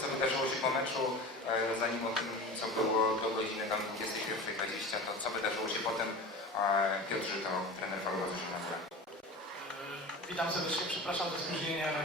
co wydarzyło się po meczu, e, no, zanim o tym, co było do godziny tam 21.20, to co wydarzyło się potem. E, Piotr Żyto, trener Paweł Zeszynowska. E, witam serdecznie, przepraszam za spóźnienie, ale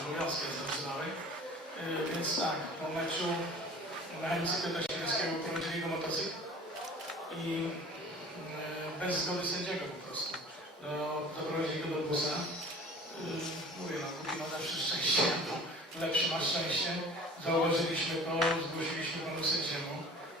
obowiązki stacjonary. Więc tak, po meczu na Helicy Piotra Siedleckiego prowadzili go motocykl i bez zgody sędziego po prostu. Doprowadzili go do busa. Mówię, no, kupiła zawsze szczęście, lepszy ma szczęście. Założyliśmy to, zgłosiliśmy panu sędziemu.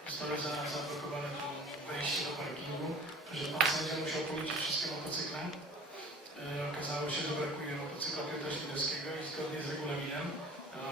Zostały za, zablokowane to wejście do parkingu, że pan sędzia musiał policzyć wszystkie motocykle. Yy, okazało się, że brakuje motocykla Piotra Świdowskiego i zgodnie z regulaminem e,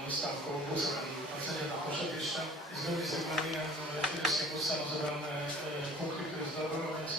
yy, stawką busa pan, pan sędzia tam poszedł jeszcze. I zgodnie z regulaminem e, Świdowskiego zostaną zabrane yy, punkty, które zdobył, a więc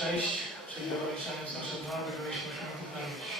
6, czyli do dowoliczając nasze dwa, wygraliśmy 8 punktów na 5.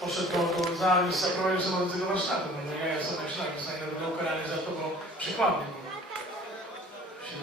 poszedł do, do za i zaprowadził sobie do tego warsztatu. No, ja jestem myślałem, że zostanie ukarany za to, bo przykładnie, bo się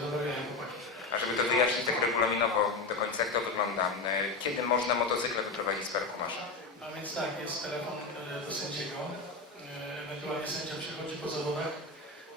chłopaki. A żeby to wyjaśnić tak regulaminowo do końca, jak to wygląda? E, Kiedy można motocykle wyprowadzić z parku masza? A więc tak, jest telefon e, do sędziego, e, ewentualnie sędzia przychodzi po zawodach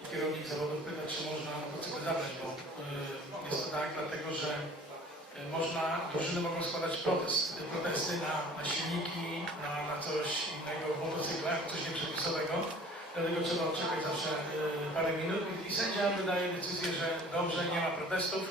i kierownik zawodów pyta, czy można motocykl zabrać, bo e, jest to tak, dlatego że e, można, drużyny mogą składać protest, protesty na, na silniki, na, na coś innego w motocyklach, coś nieprzepisowego. Dlatego trzeba odczekać zawsze e, parę minut i, sędzia wydaje decyzję, że dobrze, nie ma protestów,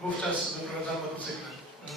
wówczas wyprowadzamy motocykle. E,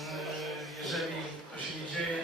Jeżeli to się nie dzieje,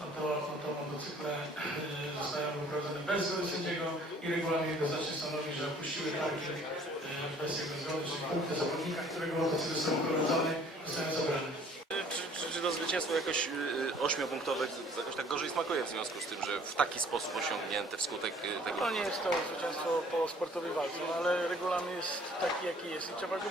no to, no to motocykle e, zostają wyprowadzone bez zgody sędziego i regulamin jednoznacznie stanowi, że opuściły parking e, bez jego zgody, czyli punkty zawodnika, którego motocykl został wyprowadzony, zostają zabrane. Czy, czy, czy to zwycięstwo jakoś y, ośmiopunktowe jakoś tak gorzej smakuje w związku z tym, że w taki sposób osiągnięte wskutek y, tego... No nie jest to zwycięstwo po sportowej walce, no ale regulamin jest taki jaki jest i trzeba go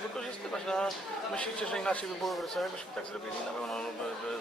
wykorzystywać. No, myślicie, że inaczej by było w Wrocławiu, byśmy tak zrobili, no pewno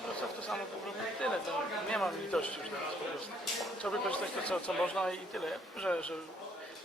Wrocław to samo to robi i tyle. To nie mam litości już teraz po prostu. Trzeba wykorzystać to, co, co można i tyle. Ja że, że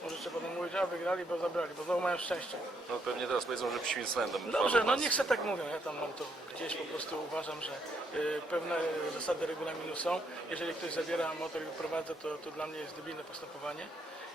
możecie potem mówić, a wygrali, bo zabrali, bo znowu mają szczęście. No pewnie teraz powiedzą, że psim swędem. Dobrze, no niech se tak mówią, ja tam mam to gdzieś po prostu uważam, że y, pewne zasady regulaminu są. Jeżeli ktoś zabiera motor i wyprowadza, to, to dla mnie jest debilne postępowanie.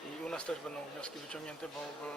I u nas też będą wnioski wyciągnięte, bo, bo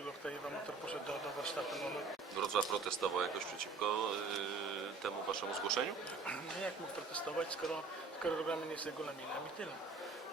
y, Loktajewa motor poszedł do, do warsztatu. No, no, Wrocław protestował jakoś przeciwko y, temu waszemu zgłoszeniu? no jak mógł protestować, skoro, skoro regulamin jest regulaminem i tyle.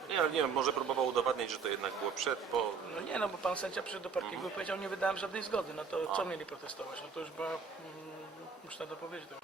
Nie, ale nie wiem, może próbował udowadniać, że to jednak było przed, po... No nie, no bo pan sędzia przyszedł do parkingu i powiedział, nie wydałem żadnej zgody. No to co mieli protestować? No to już była, mm, muszę dopowiedzieć tego.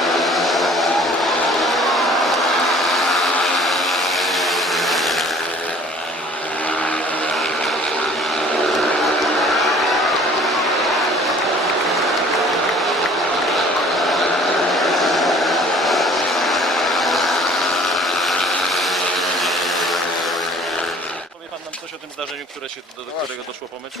Powie pan nam coś o tym zdarzeniu, które się, do, do którego doszło po meczu?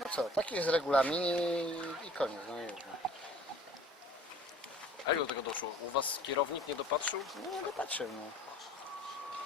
No co, taki jest regulamin i, i koniec. No już. No. A jak do tego doszło? U was kierownik nie dopatrzył? No nie dopatrzył. No.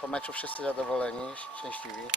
Po meczu wszyscy zadowoleni, szczęśliwi.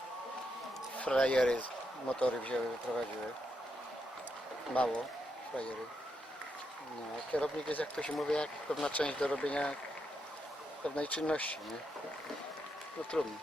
Frajery z- motory wzięły, wyprowadziły. Mało frajery. No, a kierownik jest, jak to się mówi, jak pewna część do robienia pewnej czynności, nie? No trudno.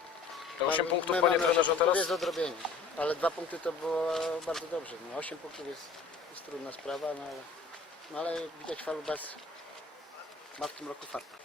Te 8 My punktów, mamy panie osiem trenerze, punktów teraz? jest do odrobienia. Ale dwa punkty to było bardzo dobrze. No, 8 punktów jest, jest trudna sprawa, no ale, no ale widać Falubas ma w tym roku farta.